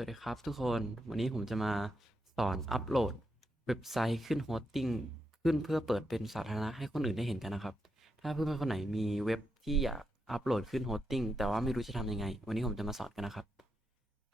สวัสดีครับทุกคนวันนี้ผมจะมาสอนอัปโหลดเว็บไซต์ขึ้นโฮสติ้งขึ้นเพื่อเปิดเป็นสาธารณะให้คนอื่นได้เห็นกันนะครับ ถ้าเพื่อนๆคนไหนมีเว็บที่อยากอัปโหลดขึ้นโฮสติ้งแต่ว่าไม่รู้จะทำยังไง วันนี้ผมจะมาสอนกันนะครับ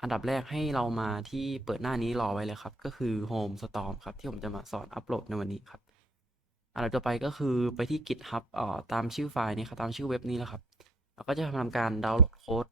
อันดับแรกให้เรามาที่เปิดหน้านี้รอไว้เลยครับ ก็คือ Home Storm ครับที่ผมจะมาสอนอัปโหลดในวันนี้ครับอันดับต่อไปก็คือไปที่ GitHub เอ่อตามชื่อไฟล์นี้ครับตามชื่อเว็บนี้แหละครับเราก็จะทำการดาวน์โหลดโค้ด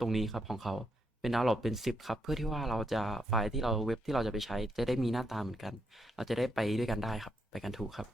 ตรงนี้ครับของเขา เป็นดาวน์โหลดเป็น zip ครับ เพื่อที่ว่าเราจะไฟล์ที่เราเว็บที่เราจะไปใช้ จะได้มีหน้าตาเหมือนกัน เราจะได้ไปด้วยกันได้ครับ ไปกันถูกครับ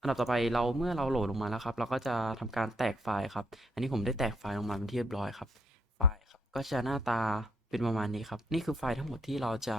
อันดับต่อไปเราเมื่อเราโหลดลงมาแล้วครับ เราก็จะทำการแตกไฟล์ครับ อันนี้ผมได้แตกไฟล์ลงมาเป็นที่เรียบร้อยครับ ไฟล์ครับ ก็จะหน้าตาเป็นประมาณนี้ครับ นี่คือไฟล์ทั้งหมดที่เราจะ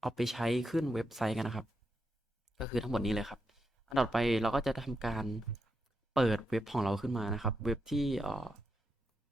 เอาไปใช้ขึ้นเว็บไซต์กันนะครับ ก็คือทั้งหมดนี้เลยครับ อันดับไปเราก็จะทำการเปิดเว็บของเราขึ้นมานะครับ เว็บที่อ่อ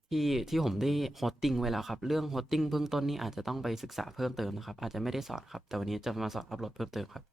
ที่ที่ผมได้โฮสติ้งไว้แล้วครับ เรื่องโฮสติ้งเบื้องต้นนี่อาจจะต้องไปศึกษาเพิ่มเติมนะครับ อาจจะไม่ได้สอนครับ แต่วันนี้จะมาสอนอัปโหลดเพิ่มเติมครับ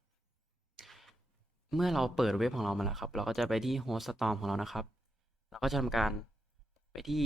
เมื่อเราเปิดเว็บของเรามาแล้วครับ เราก็จะไปที่โฮสต์สตอมของเรานะครับเราก็จะทำการไปที่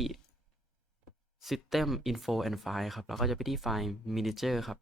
system info and file ครับเราก็จะไปที่ไฟล์ manager ครับ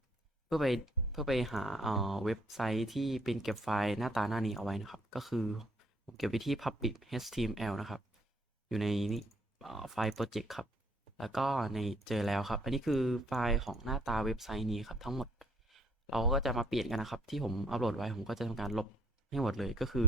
เพื่อไปเพื่อไปหาเอ่อเว็บไซต์ที่เป็นเก็บไฟล์หน้าตาหน้านี้เอาไว้นะครับ ก็คือผมเก็บไว้ที่ public html นะครับ อยู่ในนี่เอ่อ ไฟล์โปรเจกต์ครับ แล้วก็ในเจอแล้วครับ อันนี้คือไฟล์ของหน้าตาเว็บไซต์นี้ครับทั้งหมด เราก็จะมาเปลี่ยนกันนะครับ ที่ผมอัปโหลดไว้ผมก็จะทำการลบให้หมดเลยก็คือ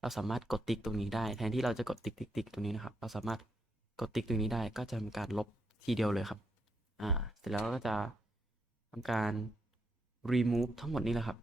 เราสามารถกดติ๊กตรงนี้ได้ แทนที่เราจะกดติ๊กติ๊กติ๊กตรงนี้นะครับ เราสามารถกดติ๊กตรงนี้ได้ ก็จะทำการลบทีเดียวเลยครับ อ่า เสร็จแล้วเราก็จะทำการ remove ทั้งหมดนี้แหละครับ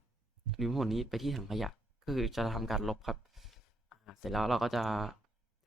remove ทั้งหมดนี้ไปที่ถังขยะก็คือจะทำการลบครับอ่าเสร็จแล้วเราก็จะ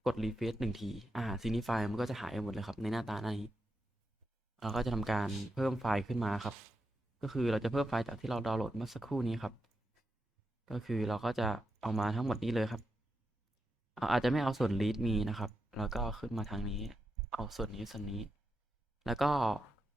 กด refresh หนึ่งที อ่าซีนีไฟล์มันก็จะหายไปหมดเลยครับในหน้าตาหน้านี้ เราก็จะทำการเพิ่มไฟล์ขึ้นมาครับ ก็คือเราจะเพิ่มไฟล์จากที่เราดาวน์โหลดเมื่อสักครู่นี้ครับ ก็คือเราก็จะเอามาทั้งหมดนี้เลยครับเอาอาจจะไม่เอาส่วน read มีนะครับ แล้วก็ขึ้นมาทางนี้ เอาส่วนนี้ส่วนนี้ แล้วก็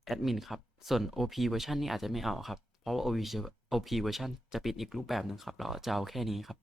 แอดมินครับ ส่วน OP version นี่อาจจะไม่เอาครับ เพราะว่า OP OP version จะเป็นอีกรูปแบบหนึ่งครับ เราจะเอาแค่นี้ครับ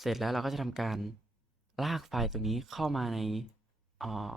เสร็จแล้วเราก็จะทำการ ลากไฟล์ตัวนี้เข้ามาในอ่อ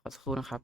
ขอสักครู่นะครับ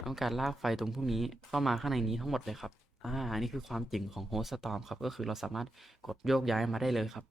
ทำการลากไฟล์ตรงพวกนี้เข้ามาข้างในนี้ทั้งหมดเลยครับ อ่า นี่คือความเจ๋งของ Host Storm ครับ ก็คือเราสามารถกดโยกย้ายมาได้เลยครับ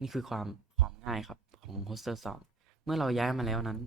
นี่คือความความง่ายครับของ Host Storm เมื่อเราย้ายมาแล้วนั้น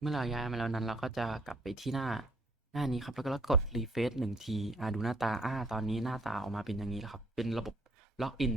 เมื่อเราย้ายมาแล้วนั้น เราก็จะกลับไปที่หน้า น้านี้ครับ แล้วก็กด refresh หนึ่งทีอ่าดูหน้าตาอ่าตอนนี้หน้าตาออกมาเป็นอย่างนี้แล้วครับ เป็นระบบ login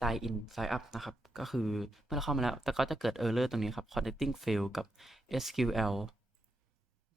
sign in sign up นะครับ ก็คือเมื่อเราเข้ามาแล้ว แต่ก็จะเกิด error ตรงนี้ครับ connecting fail กับ SQL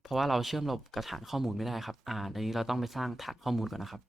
เพราะว่าเราเชื่อมระบบกับฐานข้อมูลไม่ได้ครับ อ่าในนี้เราต้องไปสร้างฐานข้อมูลก่อนนะครับ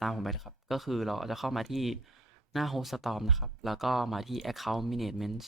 ตามผมไปนะครับ ก็คือเราจะเข้ามาที่หน้า Host Storm นะครับ แล้วก็มาที่ Account Management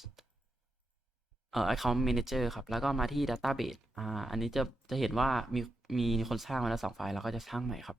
เอ่อ Account Manager ครับ แล้วก็มาที่ Database อ่า อันนี้จะจะเห็นว่ามีมีคนสร้างมาแล้วสองไฟล์เราก็จะสร้างใหม่ครับ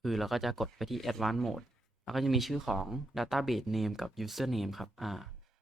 คือเราก็จะกดไปที่ Advanced Mode แล้วก็จะมีชื่อของ Database Name กับ User Name ครับ อ่า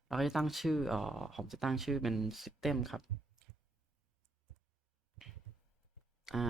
เราก็จะตั้งชื่อเอ่อผมจะตั้งชื่อเป็น System ครับ อ่า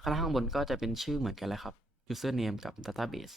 ข้างล่างบนก็จะเป็นชื่อเหมือนกันเลยครับ username กับ database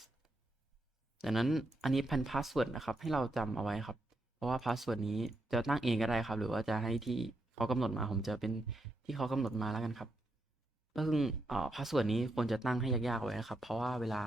ดังนั้นอันนี้เป็น password นะครับ ให้เราจำเอาไว้ครับ เพราะว่า password นี้จะตั้งเองก็ได้ครับ หรือว่าจะให้ที่เขากำหนดมาผมจะเป็นที่เขากำหนดมาแล้วกันครับซึ่งเอ่อ password นี้ควรจะตั้งให้ยากๆไว้นะครับ เพราะว่าเวลา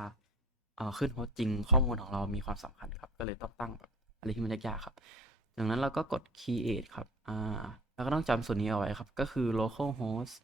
เอ่อขึ้นโฮสต์จริงข้อมูลของเรามีความสำคัญครับ ก็เลยต้องตั้งแบบอะไรที่มันยากๆครับดังนั้นเราก็กด create ครับอ่าแล้วก็ต้องจำส่วนนี้เอาไว้ครับ ก็คือ local host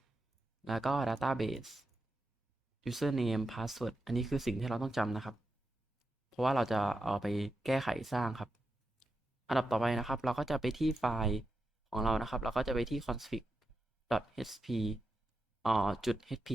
แล้วก็ database username password อันนี้คือสิ่งที่เราต้องจำนะครับ เพราะว่าเราจะเอาไปแก้ไขสร้างครับ อันดับต่อไปนะครับ เราก็จะไปที่ไฟล์ของเรานะครับ เราก็จะไปที่ config.hp อ่อจุด hp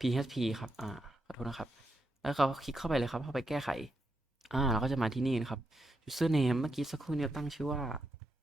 php ครับ อ่า ขอโทษนะครับ แล้วเขาคลิกเข้าไปเลยครับ เข้าไปแก้ไข อ่า เราก็จะมาที่นี่นะครับ username เมื่อกี้สักครู่เนี่ยตั้งชื่อว่า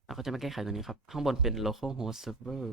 เราก็จะมาแก้ไขตัวนี้ครับ ข้างบนเป็น localhost server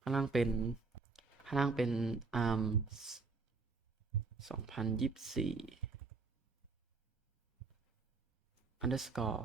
ข้างล่างเป็น ข้างล่างเป็น arm สองพันยี่สิบสี่ underscore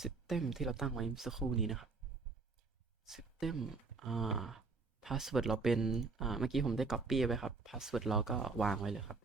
system ที่เราตั้งไว้สักครู่นี้นะครับ system อ่า password เราเป็น อ่า เมื่อกี้ผมได้ copy ไปครับ password เราก็วางไว้เลยครับ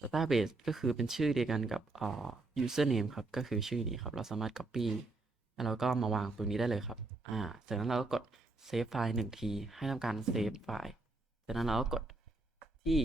database ก็คือเป็นชื่อเดียวกันกับอ่า username ครับ ก็คือชื่อนี้ครับ เราสามารถ copy แล้วเราก็มาวางตรงนี้ได้เลยครับ อ่า จากนั้นเราก็กด save ไฟล์หนึ่งที ให้ทำการ save ไฟล์ จากนั้นเราก็กดที่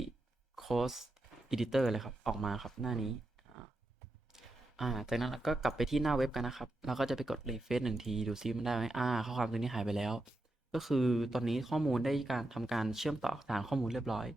close editor เลยครับ ออกมาครับหน้านี้ อ่า จากนั้นเราก็กลับไปที่หน้าเว็บกันนะครับ เราก็จะไปกด refresh หนึ่งทีดูซิมันได้ไหมอ่า ข้อความตรงนี้หายไปแล้ว ก็คือตอนนี้ข้อมูลได้การทำการเชื่อมต่อฐานข้อมูลเรียบร้อย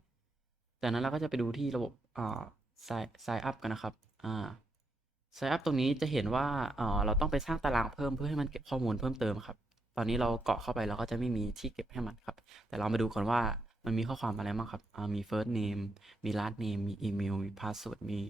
จากนั้นเราก็จะไปดูที่ระบบอ่า sign sign up กันนะครับ อ่า sign up ตรงนี้จะเห็นว่าเอ่อเราต้องไปสร้างตารางเพิ่มเพื่อให้มันเก็บข้อมูลเพิ่มเติมครับ ตอนนี้เราเกาะเข้าไปเราก็จะไม่มีที่เก็บให้มันครับ แต่เรามาดูก่อนว่า มันมีข้อความอะไรบ้างครับอ่ามี first name มี last name มี email มี password มี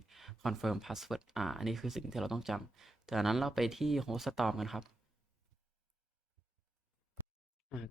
confirm password อ่า อันนี้คือสิ่งที่เราต้องจำจากนั้นเราไปที่ hoststorm กันครับ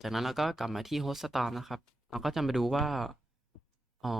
จากนั้นเราก็กลับมาที่ hoststorm นะครับ เราก็จะมาดูว่าอ๋อ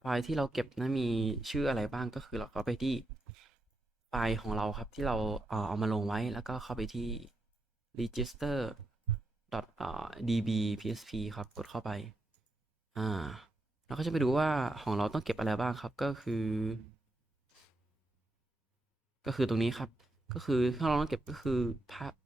ไฟล์ที่เราเก็บนั้นมีชื่ออะไรบ้างก็คือเราเข้าไปที่ไฟล์ของเราครับที่เราเอ่อเอามาลงไว้แล้วก็เข้าไปที่ register dot dbpshp ครับกดเข้าไป อ่า เราก็จะไปดูว่าของเราต้องเก็บอะไรบ้างครับ ก็คือ ก็คือตรงนี้ครับ ก็คือที่เราต้องเก็บก็คือ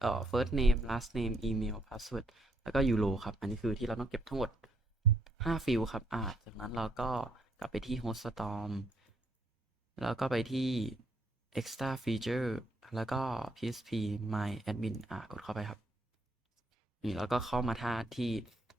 เอ่อ first name last name email password แล้วก็ euro ครับ อันนี้คือที่เราต้องเก็บทั้งหมด5ฟิลครับ อ่า จากนั้นเราก็กลับไปที่ hoststorm แล้วก็ไปที่ extra feature แล้วก็ php my admin อ่ากดเข้าไปครับ นี่แล้วก็เข้ามาท่าที่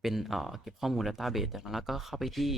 เป็นเอ่อเก็บข้อมูล database จากนั้นแล้วก็เข้าไปที่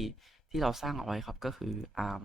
ที่เราสร้างเอาไว้ครับก็คือ arm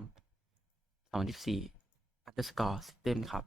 214 underscore system ครับ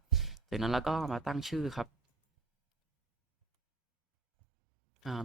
จากนั้นเราก็มาตั้งชื่อครับ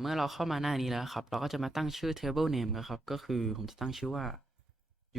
เมื่อเราเข้ามาหน้านี้แล้วครับ เราก็จะมาตั้งชื่อ table name นะครับ ก็คือผมจะตั้งชื่อว่า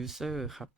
user ครับ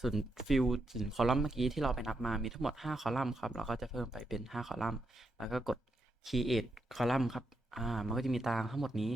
ส่วนฟิลส่วนคอลัมน์เมื่อกี้ที่เราไปนับมามีทั้งหมด 5 คอลัมน์ครับ เราก็จะเพิ่มไปเป็น 5 คอลัมน์ แล้วก็กด create คอลัมน์ครับ อ่า มันก็จะมีตารางทั้งหมดนี้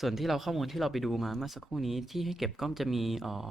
ส่วนที่เราข้อมูลที่เราไปดูมาเมื่อสักครู่นี้ที่ให้เก็บก็จะมีอ่อ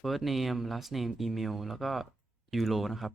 first name last name email แล้วก็ euro นะครับ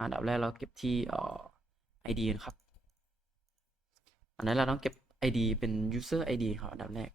อันดับแรกเราเก็บที่อ่อ ID นะครับ อันนั้นเราต้องเก็บ ID เป็น user ID ครับอันดับแรก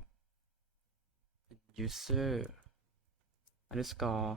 user underscore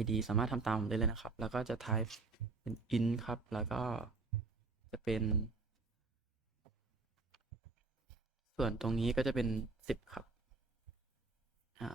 id สามารถทำตามผมได้เลยนะครับ แล้วก็จะ type เป็น int ครับ แล้วก็ เป็น ส่วนตรงนี้ก็จะเป็น10ครับ อ่า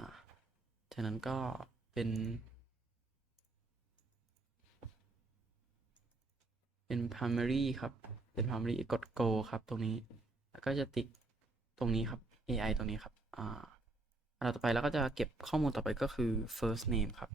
ฉะนั้นก็เป็น เป็น primary ครับ เป็น primary กด go ครับตรงนี้ แล้วก็จะติ๊กตรงนี้ครับ AI ตรงนี้ครับ อ่าอันดับต่อไปเราก็จะเก็บข้อมูลต่อไปก็คือ first name ครับ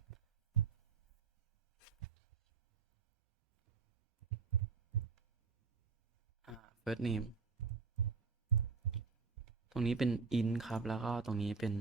อ่า first name ตรงนี้เป็น in ครับ แล้วก็ตรงนี้เป็น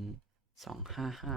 สองห้าห้า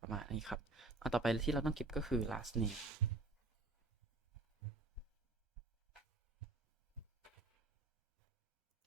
ประมาณนี้ครับ เอันต่อไปที่เราต้องเก็บก็คือ last name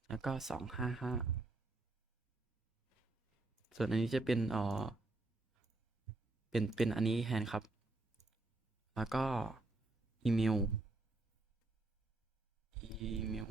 แล้วก็สองห้าห้าส่วนอันนี้จะเป็นอ่อเป็น เป็นอันนี้แทนครับ แล้วก็อีเมล อีเมล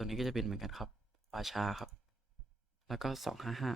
ตัวนี้ก็จะเป็นเหมือนกันครับปาชาครับ แล้วก็สองห้าห้า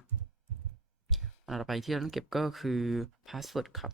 ต่อไปที่เราต้องเก็บก็คือ password ครับ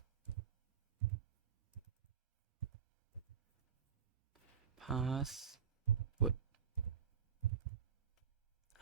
password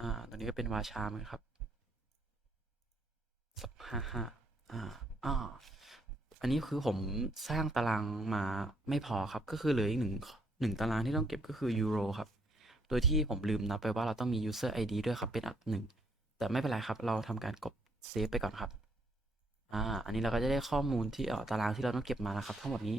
อ่า ตัวนี้ก็เป็นวาชาเหมือนกันครับสองห้าห้าอ่าอ่าอันนี้คือผมสร้างตารางมาไม่พอครับ ก็คือเหลืออีกหนึ่งหนึ่งตารางที่ต้องเก็บก็คือยูโรครับ โดยที่ผมลืมนับไปว่าเราต้องมี user ID ด้วยครับเป็นอันหนึ่งแต่ไม่เป็นไรครับเราทำการกดเซฟไปก่อนครับอ่าอันนี้เราก็จะได้ข้อมูลที่เออตารางที่เราต้องเก็บมานะครับทั้งหมดนี้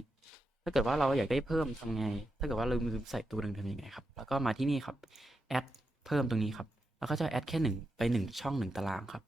ถ้าเกิดว่าเราอยากได้เพิ่มทำไง ถ้าเกิดว่าเราลืมใส่ตัวหนึ่งทำยังไงครับแล้วก็มาที่นี่ครับ add เพิ่มตรงนี้ครับแล้วก็จะ add แค่หนึ่งไปหนึ่งช่องหนึ่งตารางครับ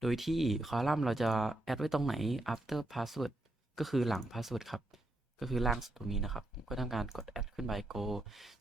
โดยที่คอลัมน์เราจะ add ไว้ตรงไหน after password ก็คือหลัง password ครับ ก็คือล่างสุดตรงนี้นะครับ ผมก็ทำการกด add ขึ้นไป go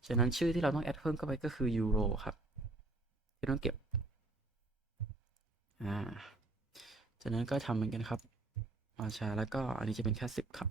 ฉะนั้นชื่อที่เราต้อง add เพิ่มเข้าไปก็คือ euro ครับ ที่ต้องเก็บ อ่า จากนั้นก็ทำเหมือนกันครับ มาชาแล้วก็อันนี้จะเป็นแค่สิบครับ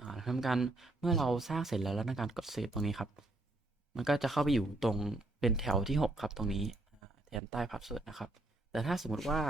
อ่าทำการเมื่อเราสร้างเสร็จแล้วแล้วทำการกดเซฟตรงนี้ครับ มันก็จะเข้าไปอยู่ตรงเป็นแถวที่หกครับตรงนี้แถนใต้พาสเวิร์ดนะครับ แต่ถ้าสมมติว่า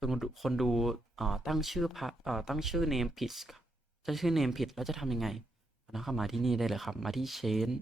สมมติคนดูอ่อตั้งชื่อพาเอ่อตั้งชื่อ name ผิด จะชื่อ name ผิดแล้วจะทำยังไงแล้วเข้ามาที่นี่ได้เลยครับ มาที่ change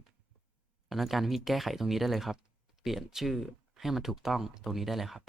แล้วการที่แก้ไขตรงนี้ได้เลยครับ เปลี่ยนชื่อให้มันถูกต้องตรงนี้ได้เลยครับ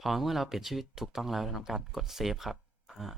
พอเมื่อเราเปลี่ยนชื่อถูกต้องแล้วเราทำการกด save ครับอ่า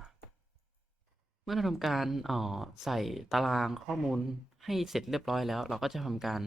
เมื่อเราทำการอ่อใส่ตารางข้อมูลให้เสร็จเรียบร้อยแล้ว เราก็จะทำการ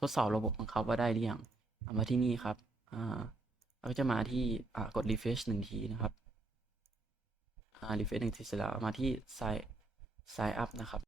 ทดสอบระบบของเขาว่าได้หรือยังอามาที่นี่ครับอ่าเราก็จะมาที่อ่ากด refresh หนึ่งทีนะครับอ่า refresh หนึ่งทีเสร็จแล้วมาที่ sign sign up นะครับ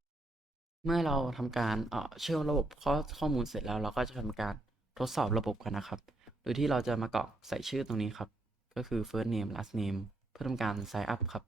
เมื่อเราทำการเชื่อมระบบข้อข้อมูลเสร็จแล้ว เราก็จะทำการทดสอบระบบกันนะครับ โดยที่เราจะมากรอกใส่ชื่อตรงนี้ครับ ก็คือ first name last name เพื่อทำการ sign up ครับ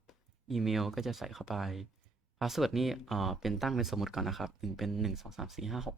อีเมลก็จะใส่เข้าไปพาสเวิร์ดนี่เป็นตั้งเป็นสมมติก่อนนะครับหนึ่งเป็นหนึ่งสองสามสี่ห้าหก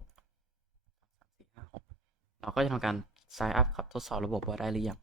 เราก็จะทำการ sign up ครับทดสอบระบบว่าได้หรือยัง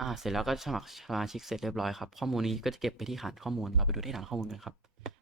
อ่าเสร็จแล้วก็สมัครสมาชิกเสร็จเรียบร้อยครับ ข้อมูลนี้ก็จะเก็บไปที่ฐานข้อมูล เราไปดูที่ฐานข้อมูลกันครับ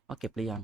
ว่าเก็บหรือยัง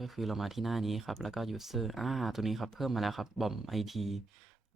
ก็คือเรามาที่หน้านี้ครับ แล้วก็ user อ่า ตัวนี้ครับเพิ่มมาแล้วครับบอม IT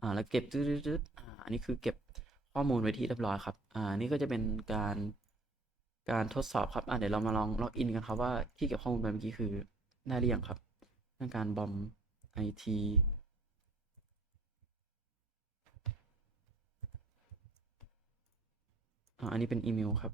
อ่า แล้วเก็บตืดๆอ่าอันนี้คือเก็บข้อมูลไว้ที่เรียบร้อยครับ อ่า นี่ก็จะเป็นการการทดสอบครับ อะเดี๋ยวเรามาลองล็อกอินกันครับว่าที่เก็บข้อมูลไปเมื่อกี้คือได้หรือยังครับเรื่องการบอมไอทีอ่าอันนี้เป็นอีเมลครับ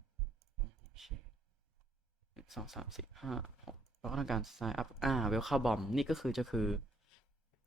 สองสามสี่ห้าหกแล้วก็ทำการ sign up อ่า welcome bomb นี่ก็คือจะคือ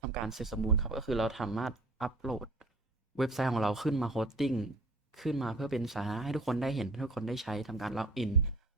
ทำการเสร็จสมบูรณ์ครับ ก็คือเราสามารถอัปโหลดเว็บไซต์ของเราขึ้นมาโฮสติ้งขึ้นมาเพื่อเป็นสาธารณะให้ทุกคนได้เห็นให้ทุกคนได้ใช้ทำการล็อกอิน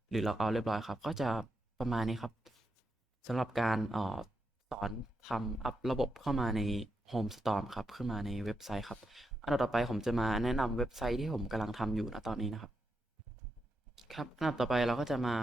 หรือล็อกเอาเรียบร้อยครับ ก็จะประมาณนี้ครับสำหรับการออสอนทำอัพระบบเข้ามาใน Home Storm ครับขึ้นมาในเว็บไซต์ครับ อันดับต่อไปผมจะมาแนะนำเว็บไซต์ที่ผมกำลังทำอยู่ณตอนนี้นะครับ ครับอันดับต่อไปเราก็จะมา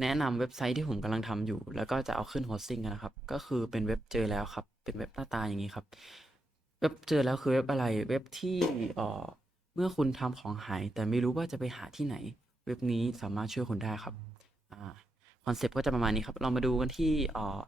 แนะนำเว็บไซต์ที่ผมกำลังทำอยู่ แล้วก็จะเอาขึ้นโฮสติ้งกันนะครับ ก็คือเป็นเว็บเจอแล้วครับ เป็นเว็บหน้าตาอย่างนี้ครับ เว็บเจอแล้วคือเว็บอะไร เว็บที่เอ่อเมื่อคุณทำของหาย แต่ไม่รู้ว่าจะไปหาที่ไหน เว็บนี้สามารถช่วยคุณได้ครับอ่าคอนเซปต์ก็จะประมาณนี้ครับ เรามาดูกันที่เอ่อ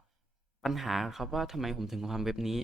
ปัญหาครับว่าทำไมผมถึงทำเว็บนี้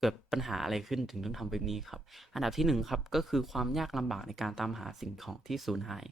เกิดปัญหาอะไรขึ้นถึงต้องทำเว็บนี้ครับ อันดับที่หนึ่งครับก็คือความยากลำบากในการตามหาสิ่งของที่สูญหาย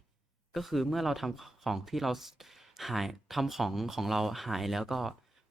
ก็คือเมื่อเราทำของที่เราหายทำของของเราหายแล้วก็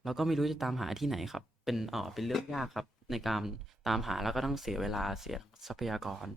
เราก็ไม่รู้จะตามหาที่ไหนครับ เป็นเออเป็นเรื่องยากครับ ในการตามหาแล้วก็ต้องเสียเวลาเสียทรัพยากร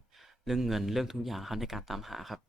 เรื่องเงินเรื่องทุกอย่างครับในการตามหาครับ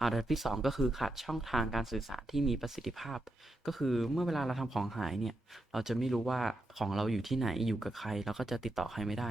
อันดับที่สองก็คือขาดช่องทางการสื่อสารที่มีประสิทธิภาพ ก็คือเมื่อเวลาเราทำของหายเนี่ย เราจะไม่รู้ว่าของเราอยู่ที่ไหนอยู่กับใคร เราก็จะติดต่อใครไม่ได้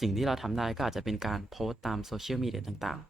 สิ่งที่เราทำได้ก็อาจจะเป็นการโพสต์ตามโซเชียลมีเดียต่าง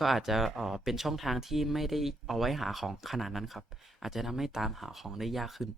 ก็อาจจะเออเป็นช่องทางที่ไม่ได้เอาไว้หาของขนาดนั้นครับ อาจจะทำให้ตามหาของได้ยากขึ้น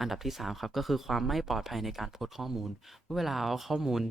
อันดับที่สามครับ ก็คือความไม่ปลอดภัยในการโพสต์ข้อมูลเมื่อเวลาเอาข้อมูล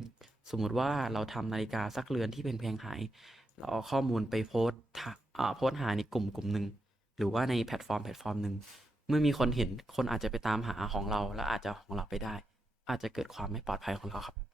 สมมุติว่าเราทำนาฬิกาสักเรือนที่เป็นเพลงหาย เราเอาข้อมูลไปโพสต์ทะอ่าโพสต์หาในกลุ่มกลุ่มหนึ่งหรือว่าในแพลตฟอร์มแพลตฟอร์มหนึ่งเมื่อมีคนเห็นคนอาจจะไปตามหาของเรา แล้วอาจจะของเราไปได้ อาจจะเกิดความไม่ปลอดภัยของเราครับ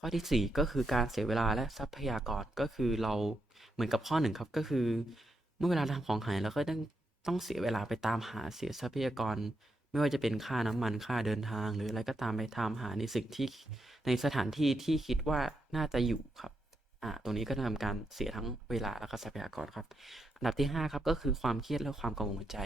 ข้อที่สี่ก็คือการเสียเวลาและทรัพยากรก็คือเราเหมือนกับข้อหนึ่งครับก็คือ เมื่อเวลาทำของหายเราก็ต้องต้องเสียเวลาไปตามหาเสียทรัพยากร ไม่ว่าจะเป็นค่าน้ำมันค่าเดินทาง หรืออะไรก็ตามไปตามหาในสิ่งที่ในสถานที่ที่คิดว่าน่าจะอยู่ครับอ่าตรงนี้ก็ทำการเสียทั้งเวลาแล้วก็ทรัพยากรครับ อันดับที่ห้าครับก็คือความเครียดและความกังวลใจ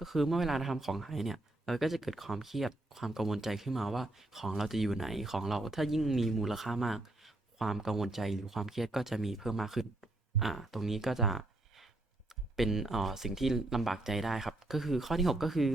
ก็คือเมื่อเวลาเราทำของหายเนี่ย เราก็จะเกิดความเครียดความกังวลใจขึ้นมาว่า ของเราจะอยู่ไหนของเราถ้ายิ่งมีมูลค่ามาก ความกังวลใจหรือความเครียดก็จะมีเพิ่มมากขึ้นอ่าตรงนี้ก็จะเป็นอ่อสิ่งที่ลำบากใจได้ครับ ก็คือข้อที่หกก็คือ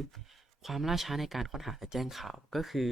ความล่าช้าในการค้นหาและแจ้งข่าวก็คือ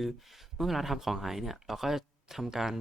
เมื่อเวลาทำของหายเนี่ยเราก็ทำการ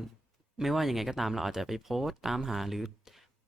ไม่ว่ายังไงก็ตามเราอาจจะไปโพสต์ตามหาหรือ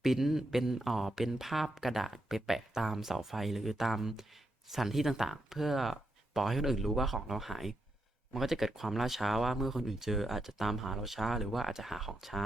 ปิ้นเป็นเอ่อเป็นภาพกระดาษไปแปะตามเสาไฟหรือตามสถานที่ต่างๆ เพื่อ บอกให้คนอื่นรู้ว่าของเราหาย มันก็จะเกิดความล่าช้าว่าเมื่อคนอื่นเจออาจจะตามหาเราช้า หรือว่าอาจจะหาของช้า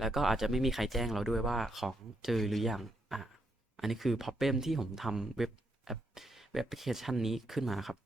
แล้วก็อาจจะไม่มีใครแจ้งเราด้วยว่าของเจอหรือยังอ่าอันนี้คือ problem ที่ผมทำเว็บแอปเว็บแอปพลิเคชันนี้ขึ้นมาครับ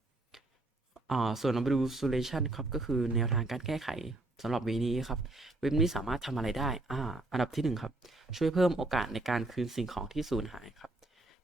อ่าส่วนเราไปดู solution ครับก็คือแนวทางการแก้ไขสำหรับเว็บนี้ครับ เว็บนี้สามารถทำอะไรได้อ่าอันดับที่หนึ่งครับ ช่วยเพิ่มโอกาสในการคืนสิ่งของที่สูญหายครับ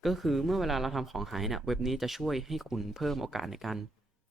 ก็คือเมื่อเวลาเราทำของหายเนี่ยเว็บนี้จะช่วยให้คุณเพิ่มโอกาสในการ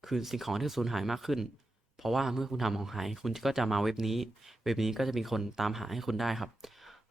คืนสิ่งของที่สูญหายมากขึ้น เพราะว่าเมื่อคุณทำของหาย คุณก็จะมาเว็บนี้ เว็บนี้ก็จะมีคนตามหาให้คุณได้ครับ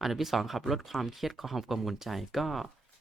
อันดับที่สองครับลดความเครียดความกังวลใจ ก็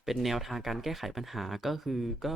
เป็นแนวทางการแก้ไขปัญหาก็คือก็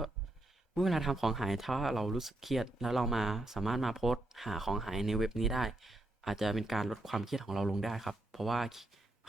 เมื่อเวลาทำของหายถ้าเรารู้สึกเครียด แล้วเรามาสามารถมาโพสต์หาของหายในเว็บนี้ได้ อาจจะเป็นการลดความเครียดของเราลงได้ครับ เพราะว่า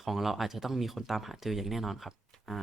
ของเราอาจจะต้องมีคนตามหาเจออย่างแน่นอนครับ อ่า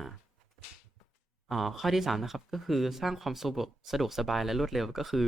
อ่าข้อที่สามนะครับก็คือสร้างความสะดวกสะดวกสบายและรวดเร็วก็คือ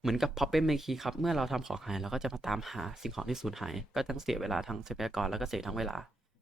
เหมือนกับ Pop Up Key ครับ เมื่อเราทำของหายเราก็จะมาตามหาสิ่งของที่สูญหาย ก็ต้องเสียเวลาทั้งทรัพยากรแล้วก็เสียทั้งเวลา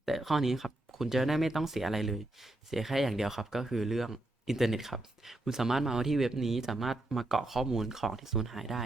แต่ข้อนี้ครับคุณจะได้ไม่ต้องเสียอะไรเลย เสียแค่อย่างเดียวครับ ก็คือเรื่องอินเทอร์เน็ตครับ คุณสามารถมาที่เว็บนี้สามารถมาเกาะข้อมูลของที่สูญหายได้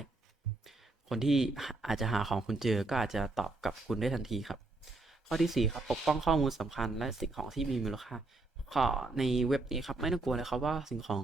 คนที่อาจจะหาของคุณเจอก็อาจจะตอบกับคุณได้ทันทีครับ ข้อที่สี่ครับปกป้องข้อมูลสำคัญและสิ่งของที่มีมูลค่า ข้อในเว็บนี้ครับไม่ต้องกลัวเลยครับว่าสิ่งของ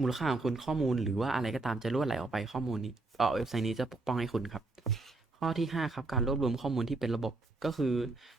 มูลค่าของคุณข้อมูล หรือว่าอะไรก็ตามจะรั่วไหลออกไปข้อมูลนี้เออเว็บไซต์นี้จะปกป้องให้คุณครับ ข้อที่ห้าครับ การรวบรวมข้อมูลที่เป็นระบบก็คือ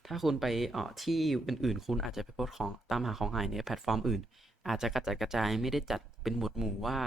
ถ้าคุณไปเออที่อื่นๆ คุณอาจจะไปโพสของตามหาของหายในแพลตฟอร์มอื่น อาจจะกระจัดกระจายไม่ได้จัดเป็นหมวดหมู่ว่า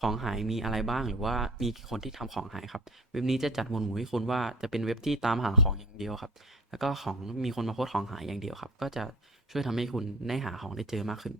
ของหายมีอะไรบ้างหรือว่ามีกี่คนที่ทำของหายครับ เว็บนี้จะจัดหมวดหมู่ให้คุณว่าจะเป็นเว็บที่ตามหาของอย่างเดียวครับ แล้วก็ของมีคนมาโพสของหายอย่างเดียวครับ ก็จะ ช่วยทำให้คุณได้หาของได้เจอมากขึ้น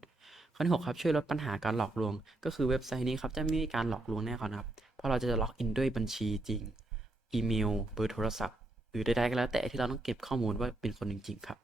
ข้อที่หกครับช่วยลดปัญหาการหลอกลวง ก็คือเว็บไซต์นี้ครับจะไม่มีการหลอกลวงแน่นอนครับเพราะเราจะล็อกอินด้วยบัญชีจริงอีเมลเบอร์โทรศัพท์ หรือใดๆก็แล้ว แต่ที่เราต้องเก็บข้อมูลว่าเป็นคนจริง ๆ ครับ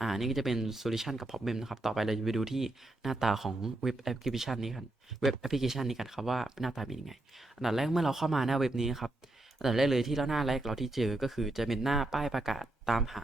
อ่านี่ก็จะเป็นโซลูชันกับ problem นะครับ ต่อไปเราจะไปดูที่หน้าตาของเว็บแอปพลิเคชันนี้กันเว็บแอปพลิเคชันนี้กันครับว่าหน้าตาเป็นยังไง อันดับแรกเมื่อเราเข้ามาหน้าเว็บนี้ครับอันดับแรกเลยที่เราหน้าแรกเราที่เจอก็คือจะเป็นหน้าป้ายประกาศตามหา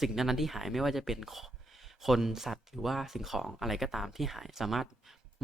สิ่งนั้นๆที่หายไม่ว่าจะเป็น คนสัตว์หรือว่าสิ่งของอะไรก็ตามที่หายสามารถ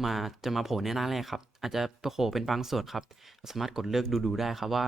มาจะมาโผล่ในหน้าแรกครับ อาจจะโผล่เป็นบางส่วนครับ สามารถกดเลือกดูดูได้ครับว่า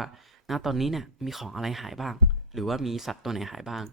หน้าตอนนี้เนี่ยมีของอะไรหายบ้าง หรือว่ามีสัตว์ตัวไหนหายบ้าง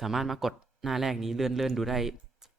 สามารถมากดหน้าแรกนี้เลื่อนเลื่อนดูได้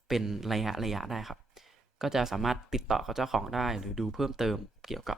เป็นระยะระยะได้ครับ ก็จะสามารถติดต่อกับเจ้าของได้ หรือดูเพิ่มเติมเกี่ยวกับ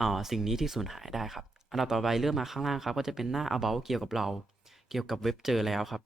อ่อสิ่งนี้ที่สูญหายได้ครับ อันดับต่อไปเลื่อนมาข้างล่างครับ ก็จะเป็นหน้า about เกี่ยวกับเรา เกี่ยวกับเว็บเจอแล้วครับ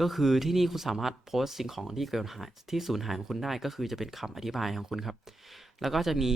ก็คือที่นี่คุณสามารถโพสต์สิ่งของที่เกิดหายที่สูญหายของคุณได้ก็คือจะเป็นคำอธิบายของคุณครับ แล้วก็จะมี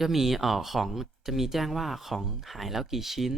จะมีเอ่อของจะมีแจ้งว่าของหายแล้วกี่ชิ้น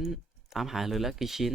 ตามหายเลยแล้วกี่ชิ้น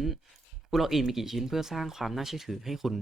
ผู้ล็อกอินมีกี่ชิ้นเพื่อสร้างความน่าเชื่อถือให้คุณ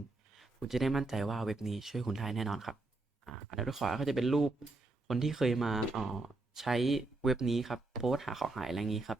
คุณจะได้มั่นใจว่าเว็บนี้ช่วยคุณได้แน่นอนครับอ่าอันดับขวาก็จะเป็นรูปคนที่เคยมาเอ่อใช้เว็บนี้ครับโพสต์หาของหายอะไรอย่างนี้ครับ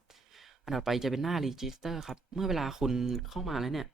อันดับไปจะเป็นหน้า register ครับ เมื่อเวลาคุณเข้ามาแล้วเนี่ย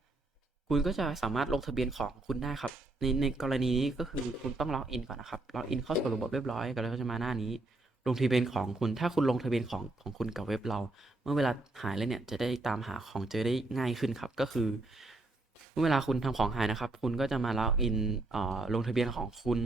คุณก็จะสามารถลงทะเบียนของคุณได้ครับ ในในกรณีนี้ก็คือคุณต้องล็อกอินก่อนนะครับ ล็อกอินเข้าสู่ระบบเรียบร้อยก็แล้วก็จะมาหน้านี้ ลงทะเบียนของคุณ ถ้าคุณลงทะเบียนของของคุณกับเว็บเรา เมื่อเวลาหายแล้วเนี่ยจะได้ตามหาของเจอได้ง่ายขึ้นครับ ก็คือ เมื่อเวลาคุณทำของหายนะครับ คุณก็จะมาล็อกอินเอ่อลงทะเบียนของคุณ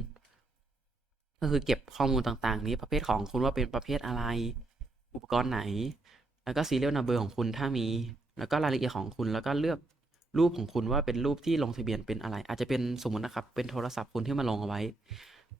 ก็คือเก็บข้อมูลต่างๆ นี้ประเภทของคุณว่าเป็นประเภทอะไร อุปกรณ์ไหน แล้วก็ serial number ของคุณถ้ามี แล้วก็รายละเอียดของคุณ แล้วก็เลือก รูปของคุณว่าเป็นรูปที่ลงทะเบียนเป็นอะไร อาจจะเป็นสมมตินะครับ เป็นโทรศัพท์คุณที่มาลงเอาไว้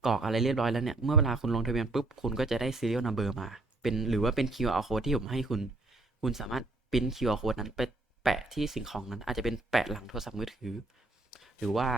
กรอกอะไรเรียบร้อยแล้วเนี่ย เมื่อเวลาคุณลงทะเบียนปุ๊บ คุณก็จะได้ serial number มา เป็นหรือว่าเป็น QR code ที่ผมให้คุณ คุณสามารถปริ้น QR code นั้นไปแปะที่สิ่งของนั้น อาจจะเป็นแปะหลังโทรศัพท์มือถือ หรือว่า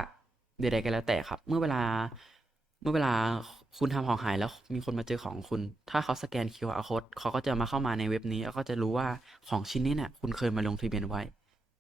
ใดๆก็แล้วแต่ครับ เมื่อเวลา เมื่อเวลาคุณทำของหายแล้วมีคนมาเจอของคุณ ถ้าเขาสแกน QR code เขาก็จะมาเข้ามาในเว็บนี้ แล้วก็จะรู้ว่าของชิ้นนี้เนี่ยคุณเคยมาลงทะเบียนไว้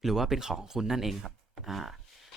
หรือว่าเป็นของคุณนั่นเองครับ อ่า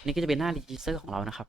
นี่ก็จะเป็นหน้า register ของเรานะครับ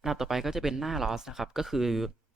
อันดับต่อไปก็จะเป็นหน้า loss นะครับ ก็คือ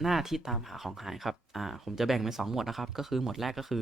หน้าที่ตามหาของหายครับ อ่า ผมจะแบ่งเป็นสองหมวดนะครับ ก็คือหมวดแรกก็คือ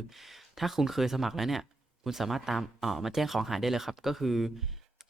ถ้าคุณเคยสมัครแล้วเนี่ย คุณสามารถตามเอ่อมาแจ้งของหายได้เลยครับ ก็คือ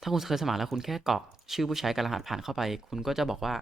ถ้าคุณเคยสมัครแล้วคุณแค่กรอกชื่อผู้ใช้กับรหัสผ่านเข้าไป คุณก็จะบอกว่า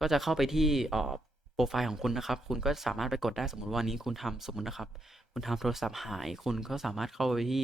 ก็จะเข้าไปที่เอ่อโปรไฟล์ของคุณนะครับ คุณก็สามารถไปกดได้สมมติว่าวันนี้คุณทำสมมตินะครับ คุณทำโทรศัพท์หาย คุณก็สามารถเข้าไปที่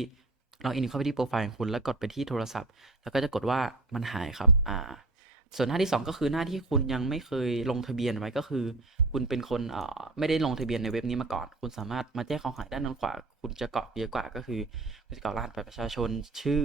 ล็อกอินเข้าไปที่โปรไฟล์ของคุณแล้วกดไปที่โทรศัพท์ แล้วก็จะกดว่ามันหายครับอ่าส่วนหน้าที่สองก็คือหน้าที่คุณยังไม่เคยลงทะเบียนไว้ก็คือ คุณเป็นคนเอ่อไม่ได้ลงทะเบียนในเว็บนี้มาก่อน คุณสามารถมาแจ้งของหายด้านด้านขวา คุณจะกรอกเยอะกว่าก็คือคุณจะกรอกรหัสบัตรประชาชนชื่อ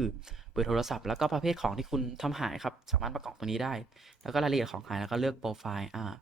เบอร์โทรศัพท์ แล้วก็ประเภทของที่คุณทำหายครับ สามารถมากอกตรงนี้ได้ แล้วก็รายละเอียดของหายแล้วก็เลือกโปรไฟล์อ่า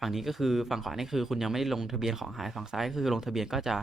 ฝั่งนี้ก็คือฝั่งขวานี่คือ คุณยังไม่ได้ลงทะเบียนของหายฝั่งซ้ายก็คือลงทะเบียนก็จะ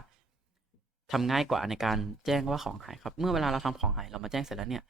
ทำง่ายกว่าในการแจ้งว่าของหายครับ เมื่อเวลาเราทำของหายเรามาแจ้งเสร็จแล้วเนี่ย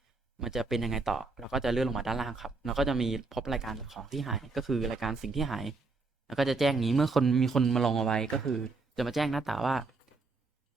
มันจะเป็นยังไงต่อ เราก็จะเลื่อนลงมาด้านล่างครับแล้วก็จะมีพบรายการของที่หาย ก็คือรายการสิ่งที่หาย แล้วก็จะแจ้งนี้เมื่อคนมีคนมาลงเอาไว้ก็คือ จะมาแจ้งหน้าตาว่า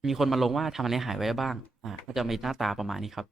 มีคนมาลงว่าทำอะไรหายไว้บ้าง อ่า ก็จะมีหน้าตาประมาณนี้ครับ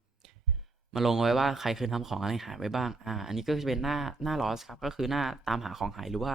มาลงเอาไว้ว่าใครเคยทำของอะไรหายไว้บ้าง อ่า อันนี้ก็จะเป็นหน้าหน้าลอสครับ ก็คือหน้าตามหาของหายหรือว่า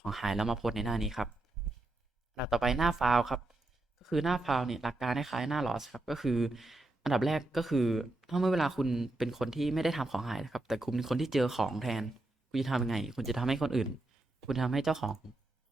ของหายแล้วมาโพสในหน้านี้ครับแล้วต่อไปหน้าฟาวครับ คือหน้าฟาวเนี่ยหลักการคล้ายหน้าลอสครับก็คือ อันดับแรกก็คือ ถ้าเมื่อเวลาคุณเป็นคนที่ไม่ได้ทำของหายนะครับ แต่คุณเป็นคนที่เจอของแทน คุณจะทำยังไง คุณจะทำให้คนอื่น คุณทำให้เจ้าของ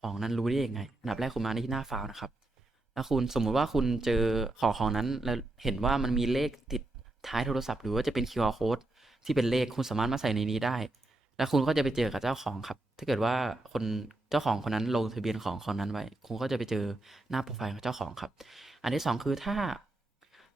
ของนั้นรู้ได้ยังไง อันดับแรกคุณมาที่หน้าฟาวนะครับ แล้วคุณสมมุติว่าคุณเจอของของนั้นแล้วเห็นว่ามันมีเลขติดท้ายโทรศัพท์ หรือว่าจะเป็น QR code ที่เป็นเลขคุณสามารถมาใส่ในนี้ได้ แล้วคุณก็จะไปเจอกับเจ้าของครับ ถ้าเกิดว่าคนเจ้าของคนนั้นลงทะเบียนของคนนั้นไว้ คุณก็จะไปเจอหน้าโปรไฟล์ของเจ้าของครับ อันที่สองคือถ้า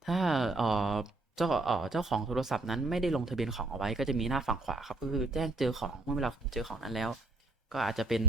ถ้าเอ่อเจ้าเอ่อเจ้าของโทรศัพท์นั้นไม่ได้ลงทะเบียนของเอาไว้ ก็จะมีหน้าฝั่งขวาครับ ก็คือแจ้งเจอของเมื่อเวลาคุณเจอของนั้นแล้ว ก็อาจจะเป็น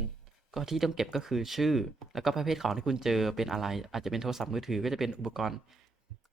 ก็ที่ต้องเก็บก็คือชื่อ แล้วก็ประเภทของที่คุณเจอเป็นอะไร อาจจะเป็นโทรศัพท์มือถือก็จะเป็นอุปกรณ์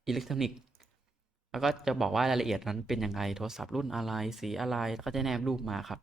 อิเล็กทรอนิกส์ แล้วก็จะบอกว่ารายละเอียดนั้นเป็นยังไงโทรศัพท์รุ่นอะไรสีอะไรแล้วก็จะแนบรูปมาครับ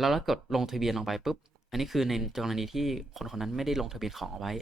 แล้วเรากดลงทะเบียนลงไปปุ๊บ อันนี้คือในกรณีที่คนคนนั้นไม่ได้ลงทะเบียนของเอาไว้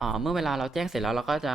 อ่าเมื่อเวลาเราแจ้งเสร็จแล้วเราก็จะ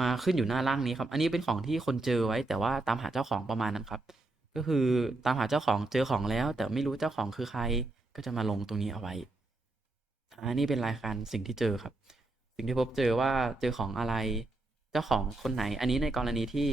มาขึ้นอยู่หน้าล่างนี้ครับ อันนี้เป็นของที่คนเจอไว้ แต่ว่าตามหาเจ้าของประมาณนั้นครับ ก็คือตามหาเจ้าของเจอของแล้ว แต่ไม่รู้เจ้าของคือใครก็จะมาลงตรงนี้เอาไว้ อันนี้เป็นรายการสิ่งที่เจอครับ สิ่งที่พบเจอว่าเจอของอะไร เจ้าของคนไหน อันนี้ในกรณีที่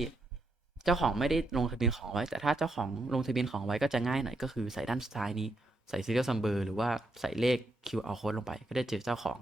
เจ้าของไม่ได้ลงทะเบียนของไว้ แต่ถ้าเจ้าของลงทะเบียนของไว้ก็จะง่ายหน่อยก็คือใส่ด้านซ้ายนี้ใส่ serial number หรือว่าใส่เลข QR code ลงไป ก็ได้เจอเจ้าของ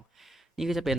นี่ก็จะเป็น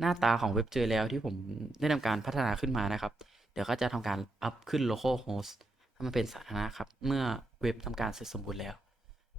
หน้าตาของเว็บเจอแล้วที่ผมได้ทำการพัฒนาขึ้นมานะครับ เดี๋ยวก็จะทำการอัพขึ้น local host ให้มันเป็นสาธารณะครับ เมื่อเว็บทำการเสร็จสมบูรณ์แล้ว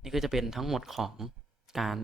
นี่ก็จะเป็นทั้งหมดของการ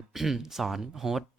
สอนโฮสต์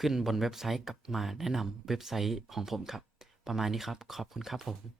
ขึ้นบนเว็บไซต์กลับมาแนะนำเว็บไซต์ของผมครับ ประมาณนี้ครับ ขอบคุณครับผม